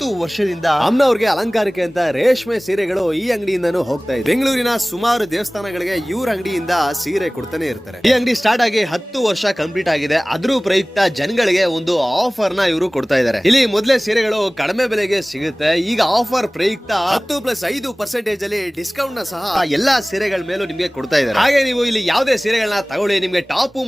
ಹತ್ತು ವರ್ಷದಿಂದ ಅಮ್ಮನವ್ರಿಗೆ ಅಲಂಕಾರಕ್ಕೆ ಅಂತ ರೇಷ್ಮೆ ಸೀರೆಗಳು ಈ ಅಂಗಡಿಯಿಂದನೂ ಹೋಗ್ತಾ ಇದೆ. ಬೆಂಗಳೂರಿನ ಸುಮಾರು ದೇವಸ್ಥಾನಗಳಿಗೆ ಇವ್ರ ಅಂಗಡಿಯಿಂದ ಸೀರೆ ಕೊಡ್ತಾನೆ ಇರ್ತಾರೆ. ಈ ಅಂಗಡಿ ಸ್ಟಾರ್ಟ್ ಆಗಿ ಹತ್ತು ವರ್ಷ ಕಂಪ್ಲೀಟ್ ಆಗಿದೆ. ಅದ್ರ ಪ್ರಯುಕ್ತ ಜನಗಳಿಗೆ ಒಂದು ಆಫರ್ನ ಇವರು ಕೊಡ್ತಾ ಇದ್ದಾರೆ. ಇಲ್ಲಿ ಮೊದಲೇ ಸೀರೆಗಳು ಕಡಿಮೆ ಬೆಲೆಗೆ ಸಿಗುತ್ತೆ. ಈಗ ಆಫರ್ ಪ್ರಯುಕ್ತ ಹತ್ತು ಪ್ಲಸ್ ಐದು ಪರ್ಸೆಂಟೇಜ್ ಅಲ್ಲಿ ಡಿಸ್ಕೌಂಟ್ನ ಸಹ ಎಲ್ಲಾ ಸೀರೆಗಳ ಮೇಲೂ ನಿಮಗೆ ಕೊಡ್ತಾ ಇದ್ದಾರೆ. ಹಾಗೆ ನೀವು ಇಲ್ಲಿ ಯಾವುದೇ ಸೀರೆಗಳನ್ನ ತಗೊಳ್ಳಿ. ನಿಮಗೆ ಟಾಪು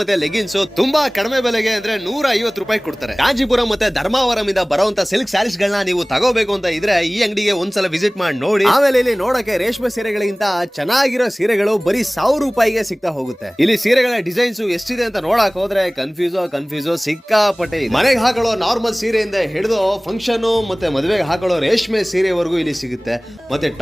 ಮತ್ತೆ ಲೆಗಿನ್ಸ್ ತುಂಬಾ ಕಡಿಮೆ ಬೆಲೆಗೆ ಅಂದ್ರೆ ನೂರ ಐವತ್ತು ರೂಪಾಯಿ ಕೊಡ್ತಾರೆ. ಕಾಂಜಿಪುರ ಮತ್ತೆ ಧರ್ಮಾವರಂ ಇಂದ ಬರುವಂತ ಸಿಲ್ಕ್ ಸ್ಯಾರೀಸ್ ಗಳನ್ನ ನೀವು ತಗೋಬೇಕು ಅಂತ ಇದ್ರೆ ಈ ಅಂಗಡಿಗೆ ಒಂದ್ಸಲ ವಿಸಿಟ್ ಮಾಡಿ ನೋಡಿ. ಆಮೇಲೆ ಇಲ್ಲಿ ನೋಡಕ್ಕೆ ರೇಷ್ಮೆ ಸೀರೆಗಳಿಗಿಂತ ಚೆನ್ನಾಗಿರೋ ಸೀರೆಗಳು ಬರೀ ಸಾವಿರ ರೂಪಾಯಿಗೆ ಸಿಗ್ತಾ ಹೋಗುತ್ತೆ. ಇಲ್ಲಿ ಸೀರೆಗಳ ಡಿಸೈನ್ಸ್ ಎಷ್ಟಿದೆ ಅಂತ ನೋಡಕ್ ಹೋದ್ರೆ ಕನ್ಫ್ಯೂಸೋ ಕನ್ಫ್ಯೂಸೋ ಸಿಕ್ಕಾಪಟ್ಟೆ. ಮನೆಗೆ ಹಾಕೊಳ್ಳೋ ನಾರ್ಮಲ್ ಸೀರೆಯಿಂದ ಹಿಡಿದು ಫಂಕ್ಷನ್ ಮತ್ತೆ ಮದುವೆಗೆ ಹಾಕೊಳ್ಳೋ ರೇಷ್ಮೆ ಸೀರೆವರೆಗೂ ಇಲ್ಲಿ ಸಿಗುತ್ತೆ. ಮತ್ತೆ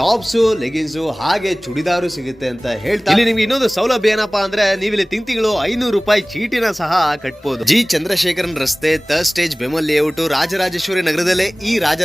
ಟಾಪ್ಸ್ ಲೆಗಿನ್ಸ್ ಹಾಗೆ ಚುಡಿದಾರು ಸಿಗುತ್ತೆ ಅಂತ ಹೇಳ್ತಾ ಇಲ್ಲಿ ನಿಮ್ಗೆ ಇನ್ನೊಂದು ಸೌಲಭ್ಯ ಏನಪ್ಪಾ ಅಂದ್ರೆ ನೀವು ಇಲ್ಲಿ ತಿಂಗ್ ತಿಂಗಳು ಐನೂರು ರೂಪಾಯಿ ಚೀಟಿನ ಸಹ ಕಟ್ಬೋದು. ಜಿ ಚಂದ್ರಶೇಖರನ್ ರಸ್ತೆ third stage BEML layout Rajarajeshwari ನಗರದಲ್ಲೇ ಈ ರಾಜ